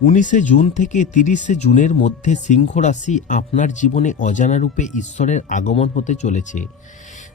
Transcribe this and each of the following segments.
উনিশে জুন থেকে তিরিশে জুনের মধ্যে সিংহ রাশি আপনার জীবনে অজানা রূপে ঈশ্বরের আগমন হতে চলেছে,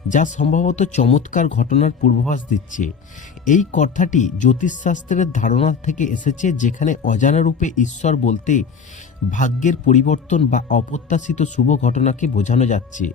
যা সম্ভবত চমৎকার ঘটনার পূর্বাভাস দিচ্ছে। এই কথাটি জ্যোতিষশাস্ত্রের ধারণা থেকে এসেছে, যেখানে অজানা রূপে ঈশ্বর বলতে ভাগ্যের পরিবর্তন বা অপ্রত্যাশিত শুভ ঘটনাকে বোঝানো যাচ্ছে।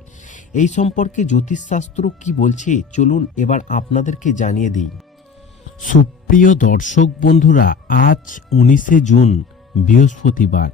এই সম্পর্কে জ্যোতিষশাস্ত্র কি বলছে, চলুন এবার আপনাদেরকে জানিয়ে দিই। সুপ্রিয় দর্শক বন্ধুরা, আজ উনিশে জুন, বৃহস্পতিবার,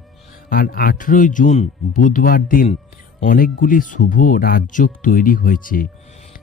আর আঠেরোই জুন, বুধবার দিন অনেকগুলি শুভ রাজযোগ তৈরি হয়েছে,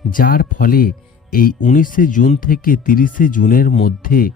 যার ফলে এই উনিশে জুন থেকে তিরিশে জুনের মধ্যে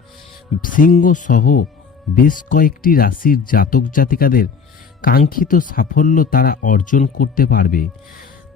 সিংহ সহ বেশ কয়েকটি রাশির জাতক জাতিকাদের কাঙ্ক্ষিত সাফল্য তারা অর্জন করতে পারবে।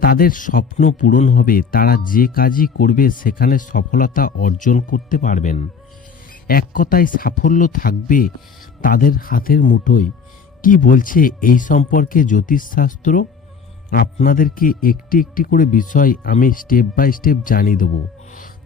তাদের স্বপ্ন পূরণ হবে, তারা যে কাজই করবে সেখানে সফলতা অর্জন করতে পারবেন। এক কথায় সাফল্য থাকবে তাদের হাতের মুঠোয়। কি বলছে এই সম্পর্কে জ্যোতিষশাস্ত্র? আপনাদেরকে একটি একটি করে বিষয় আমি স্টেপ বাই স্টেপ জানিয়ে দেবো।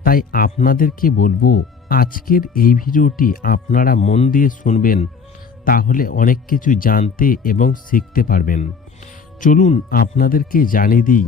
তাই আপনাদেরকে বলব, আজকের এই ভিডিওটি আপনারা মন দিয়ে শুনবেন, তাহলে অনেক কিছু জানতে এবং শিখতে পারবেন। চলুন আপনাদেরকে জানিয়ে দিই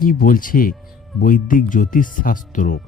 কি বলছে বৈদিক জ্যোতিষশাস্ত্র।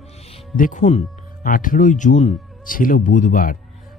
দেখুন, আঠেরোই জুন ছিল বুধবার,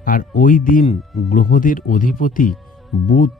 আর ওই দিন গ্রহদের অধিপতি বুধ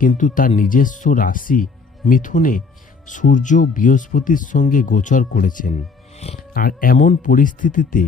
কিন্তু তার নিজস্ব রাশি মিথুনে সূর্য বৃহস্পতির সঙ্গে গোচর করেছেন। আর এমন পরিস্থিতিতে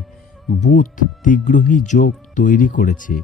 বুধ তিগ্রহী যোগ তৈরি করেছে।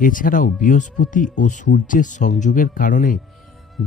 এছাড়াও বৃহস্পতি ও সূর্যের সংযোগের কারণে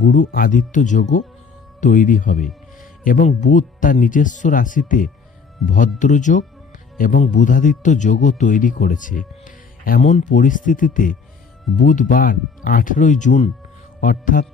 গুরু আদিত্য যোগও তৈরি হবে এবং বুধ তার নিজস্ব রাশিতে ভদ্রযোগ এবং বুধাদিত্য যোগও তৈরি করেছে। এমন পরিস্থিতিতে বুধবার আঠেরোই জুন, অর্থাৎ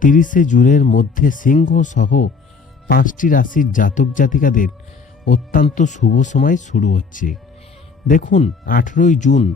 তিরিশে জুনের মধ্যে সিংহ সহ পাঁচটি রাশির জাতক জাতিকাদের অত্যন্ত শুভ সময় শুরু হচ্ছে। দেখুন, আঠেরোই জুন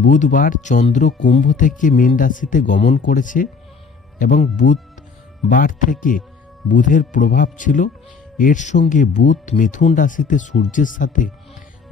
বুধবার চন্দ্র কুম্ভ থেকে মীন রাশিতে গমন করেছে। এবং বুধবার থেকে বুধের প্রভাব ছিল। এর সঙ্গে বুধ মিথুন রাশিতে সূর্যের সাথে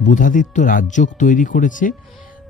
বুধাদিত্য রাজযোগ তৈরি করেছে।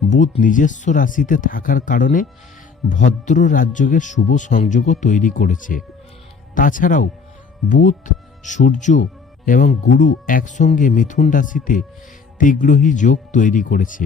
বুধ নিজস্ব রাশিতে থাকার কারণে ভদ্র রাজযোগের শুভ সংযোগও তৈরি করেছে। তাছাড়াও বুধ, সূর্য এবং গুরু একসঙ্গে মিথুন রাশিতে তিগ্রহী যোগ তৈরি করেছে।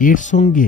এর সঙ্গে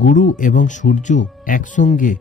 গুরু এবং সূর্য একসঙ্গে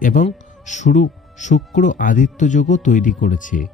এবং শুরু শুক্র আদিত্য যোগও তৈরি করেছে।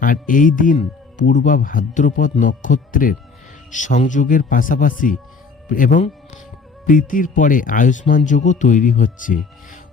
আর এই দিন পূর্বা ভাদ্রপদ নক্ষত্রের সংযোগের পাশাপাশি এবং প্রীতির পরে আয়ুষ্মান যোগও তৈরি হচ্ছে।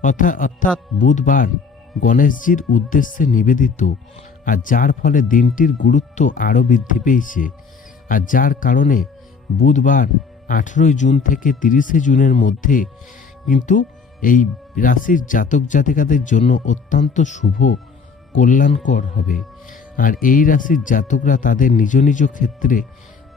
অর্থাৎ অর্থাৎ বুধবার গণেশজির উদ্দেশ্যে নিবেদিত। আর যার ফলে দিনটির গুরুত্ব আরও বৃদ্ধি পেয়েছে। আর যার কারণে বুধবার আঠেরোই জুন থেকে তিরিশে জুনের মধ্যে কিন্তু এই রাশির জাতক জাতিকাদের জন্য অত্যন্ত শুভ, কল্যাণকর হবে। আর এই রাশির জাতকরা তাদের নিজ নিজ ক্ষেত্রে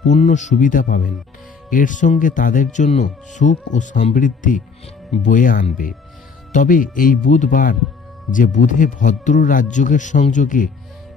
পূর্ণ সুবিধা পাবেন। এর সঙ্গে তাদের জন্য সুখ ও সমৃদ্ধি বয়ে আনবে। তবে এই বুধবার যে বুধে ভদ্র রাজযোগের সংযোগে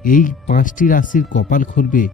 এই পাঁচটি রাশির কপাল খুলবে,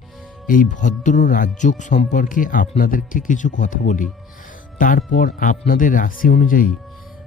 এই ভদ্র রাজযোগ সম্পর্কে আপনাদেরকে কিছু কথা বলি। তারপর আপনাদের রাশি অনুযায়ী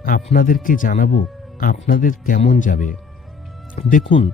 আপনাদেরকে জানাব আপনাদের কেমন যাবে। দেখুন,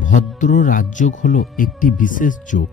ভদ্র রাজযোগ হলো একটি বিশেষ যোগ,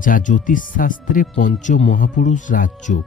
যা জ্যোতিষশাস্ত্রে পঞ্চ মহাপুরুষ রাজযোগ।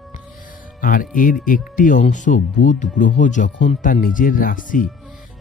আর এর একটি অংশ বুধ গ্রহ যখন তার নিজের রাশি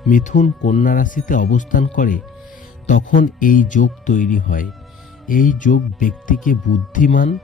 মিথুন কন্যা রাশিতে অবস্থান করে, তখন এই যোগ তৈরি হয়। এই যোগ ব্যক্তিকে বুদ্ধিমান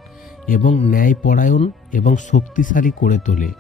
এবং ন্যায়পরায়ণ এবং শক্তিশালী করে তোলে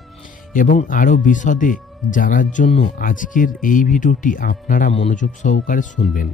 এবং আরও বিশদে জানার জন্য আজকের এই ভিডিওটি আপনারা মনোযোগ সহকারে শুনবেন।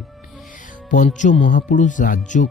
পঞ্চ মহাপুরুষ রাজযোগ,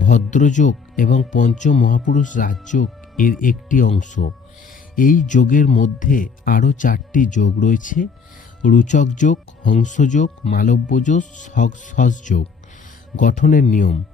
ভদ্রযোগ এবং পঞ্চ মহাপুরুষ রাজযোগ এর একটি অংশ। এই যোগের মধ্যে আরও চারটি যোগ রয়েছে। রুচক যোগ, হংসযোগ, মালব্যযোগ সহযোগ গঠনের নিয়ম,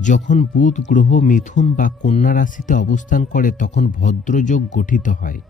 যখন বুধ গ্রহ মিথুন বা কন্যা রাশিতে অবস্থান করে, তখন ভদ্রযোগ গঠিত হয়।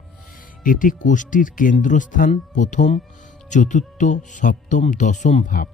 এটি কোষ্ঠীর কেন্দ্রস্থান প্রথম, চতুর্থ, সপ্তম, দশম ভাব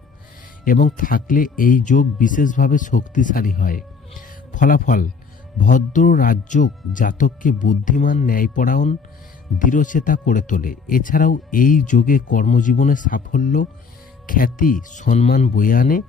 এবং থাকলে এই যোগ বিশেষভাবে শক্তিশালী হয়। ফলাফল, ভদ্র রাজযোগ জাতককে বুদ্ধিমান, ন্যায়পরায়ণ দৃঢ়চেতা করে তোলে। এছাড়াও এই যোগে কর্মজীবনে সাফল্য, খ্যাতি, সম্মান বয়ে আনে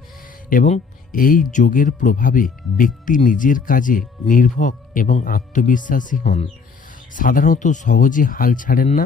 এবং এই যোগের প্রভাবে ব্যক্তি নিজের কাজে নির্ভর এবং আত্মবিশ্বাসী হন। সাধারণত সহজে হাল ছাড়েন না।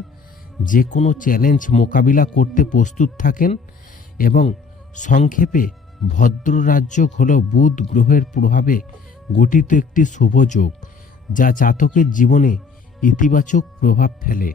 যে কোনো চ্যালেঞ্জ মোকাবিলা করতে প্রস্তুত থাকেন এবং সংক্ষেপে ভদ্র রাজ্য হল বুধ গ্রহের প্রভাবে গঠিত একটি শুভ যোগ, যা জাতকের জীবনে ইতিবাচক প্রভাব ফেলে।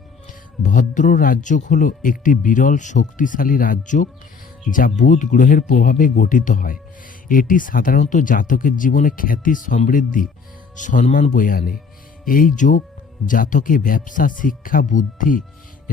ভদ্র রাজ্য হল একটি বিরল শক্তিশালী রাজ্য, যা বুধ গ্রহের প্রভাবে গঠিত হয়। এটি সাধারণত জাতকের জীবনে খ্যাতি, সমৃদ্ধি, সম্মান বয়ে আনে। এই যোগ জাতকে ব্যবসা, শিক্ষা, বুদ্ধি,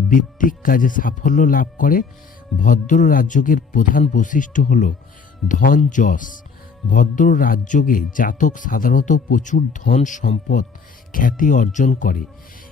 ভিত্তিক কাজে সাফল্য লাভ করে। ভদ্র রাজ্যকের প্রধান বৈশিষ্ট্য হল ধন যশ। ভদ্র রাজ্যকে জাতক সাধারণত প্রচুর ধন, সম্পদ, খ্যাতি অর্জন করে।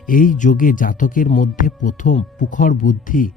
এই যোগে জাতকের মধ্যে প্রথম পুখর বুদ্ধি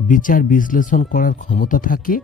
বিচার বিশ্লেষণ করার ক্ষমতা থাকে।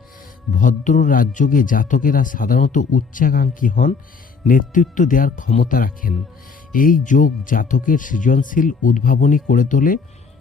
ভদ্র রাজ্যকে জাতকেরা সাধারণত উচ্চাকাঙ্ক্ষী হন, নেতৃত্ব দেওয়ার ক্ষমতা রাখেন। এই যোগ জাতকের সৃজনশীল উদ্ভাবনী করে তোলে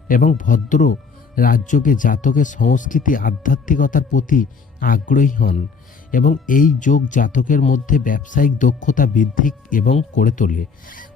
এবং ভদ্র রাজ্যকে জাতকের সংস্কৃতি আধ্যাত্মিকতার প্রতি আগ্রহী হন এবং এই যোগ জাতকের মধ্যে ব্যবসায়িক দক্ষতা বৃদ্ধি এবং করে তোলে।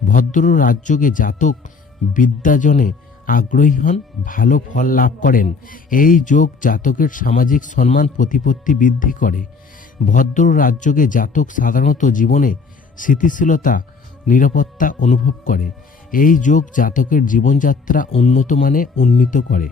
ভদ্র রাজ্যকে জাতক বিদ্যাজনে আগ্রহী হন, ভালো ফল লাভ করেন। এই যোগ জাতকের সামাজিক সম্মান প্রতিপত্তি বৃদ্ধি করে। ভদ্র রাজ্যকে জাতক সাধারণত জীবনে স্থিতিশীলতা, নিরাপত্তা অনুভব করে। এই যোগ জাতকের জীবনযাত্রা উন্নত মানে উন্নীত করে।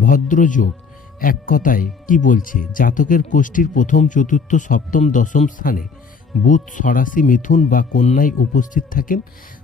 ভদ্র যোগ, এক কথায় কি বলছে? জাতকের কোষ্ঠীর প্রথম, চতুর্থ, সপ্তম, দশম স্থানে বুধ, সরাসি, মিথুন বা কন্যায় উপস্থিত থাকেন,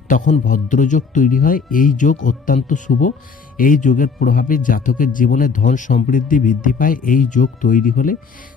তখন ভদ্রযোগ তৈরি হয়। এই যোগ অত্যন্ত শুভ। এই যোগের প্রভাবে জাতকের জীবনে ধন সমৃদ্ধি বৃদ্ধি পায়। এই যোগ তৈরি হলে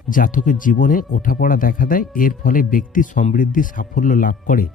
জাতকের জীবনে ওঠাপড়া দেখা দেয়। এর ফলে ব্যক্তি সমৃদ্ধি, সাফল্য লাভ করে।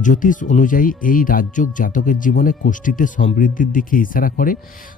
জ্যোতিষ অনুযায়ী এই রাজযোগ জাতকের জীবনে কোষ্ঠীতে সমৃদ্ধির দিকে ইশারা করে।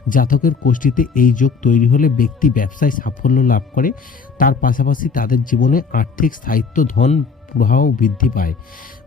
জাতকের কোষ্ঠীতে এই যোগ তৈরি হলে ব্যক্তি ব্যবসায় সাফল্য লাভ করে। তার পাশাপাশি তাদের জীবনে আর্থিক, স্থায়িত্ব, ধন প্রবাহ বৃদ্ধি পায়।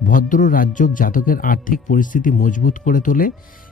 ভদ্র রাজ্যক জাতকের আর্থিক পরিস্থিতি মজবুত করে তোলে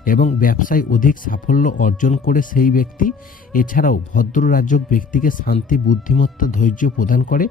এবং ব্যবসায় অধিক সাফল্য অর্জন করে সেই ব্যক্তি। এছাড়াও ভদ্র রাজ্যক ব্যক্তিকে শান্তি, বুদ্ধিমত্তা, ধৈর্য প্রদান করে,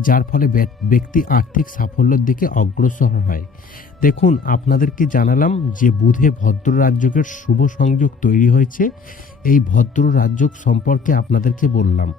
যার ফলে ব্যক্তি আর্থিক সাফল্যের দিকে অগ্রসর হয়। দেখুন আপনাদেরকে জানালাম যে বুধে ভদ্র রাজ্যকের শুভ সংযোগ তৈরি হয়েছে? এই ভদ্র রাজ্যক সম্পর্কে আপনাদেরকে বললাম।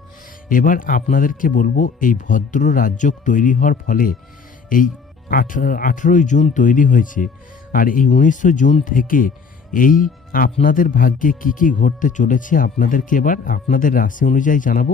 এবার আপনাদেরকে বলব, এই ভদ্র রাজ্যক তৈরি হওয়ার ফলে এই আঠেরোই জুন তৈরি হয়েছে। আর এই উনিশশো জুন থেকে এই আপনাদের ভাগ্যে কি কি ঘটতে চলেছে আপনাদেরকে এবার আপনাদের রাশি অনুযায়ী জানাব।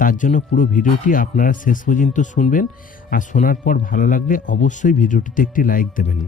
তার জন্য পুরো ভিডিওটি আপনারা শেষ পর্যন্ত শুনবেন। আর শোনার পর ভালো লাগলে অবশ্যই ভিডিওটিতে একটি লাইক দেবেন।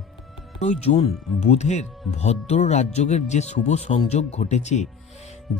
ওই জুন বুধের ভদ্র রাজ্যের যে শুভ সংযোগ ঘটেছে,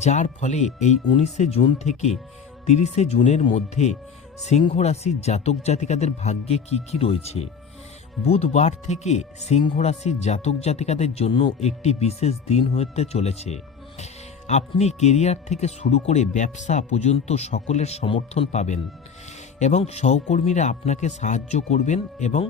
যার ফলে এই উনিশে জুন থেকে তিরিশে জুনের মধ্যে সিংহ রাশির জাতক জাতিকাদের ভাগ্যে কি কি রয়েছে? বুধবার থেকে সিংহ রাশির জাতক জাতিকাদের জন্য একটি বিশেষ দিন হতে চলেছে। আপনি কেরিয়ার থেকে শুরু করে ব্যবসা পর্যন্ত সকলের সমর্থন পাবেন এবং সহকর্মীরা আপনাকে সাহায্য করবেন এবং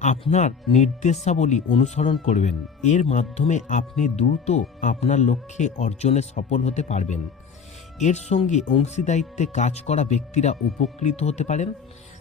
আপনার নির্দেশাবলী অনুসরণ করবেন। এর মাধ্যমে আপনি দ্রুত আপনার লক্ষ্যে অর্জনে সফল হতে পারবেন। এর সঙ্গে অংশীদায়িত্বে কাজ করা ব্যক্তিরা উপকৃত হতে পারেন।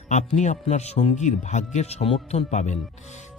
আপনি আপনার সঙ্গীর ভাগ্যের সমর্থন পাবেন।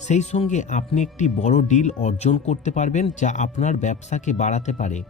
সেই সঙ্গে আপনি একটি বড় ডিল অর্জন করতে পারবেন যা আপনার ব্যবসাকে বাড়াতে পারে।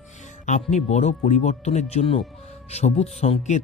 আপনি বড় পরিবর্তনের জন্য সবুজ সংকেত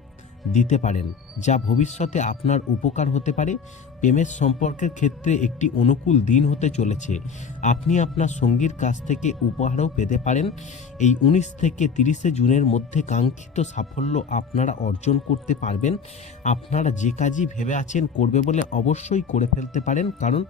দিতে পারেন। যা ভবিষ্যতে আপনার উপকার হতে পারে। প্রেমের সম্পর্কের ক্ষেত্রে একটি অনুকূল দিন হতে চলেছে। আপনি আপনার সঙ্গীর কাছ থেকে উপহারও পেতে পারেন। এই উনিশ থেকে তিরিশে জুনের মধ্যে কাঙ্ক্ষিত সাফল্য আপনারা অর্জন করতে পারবেন। আপনারা যে কাজই ভেবে আছেন করবে বলে অবশ্যই করে ফেলতে পারেন। কারণ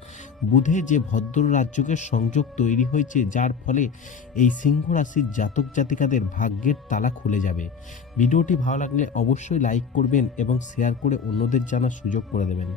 বুধে যে ভদ্র রাজ্যকের সংযোগ তৈরি হয়েছে, যার ফলে এই সিংহ রাশির জাতক জাতিকাদের ভাগ্যের তালা খুলে যাবে। ভিডিওটি ভালো লাগলে অবশ্যই লাইক করবেন এবং শেয়ার করে অন্যদের জানার সুযোগ করে দেবেন।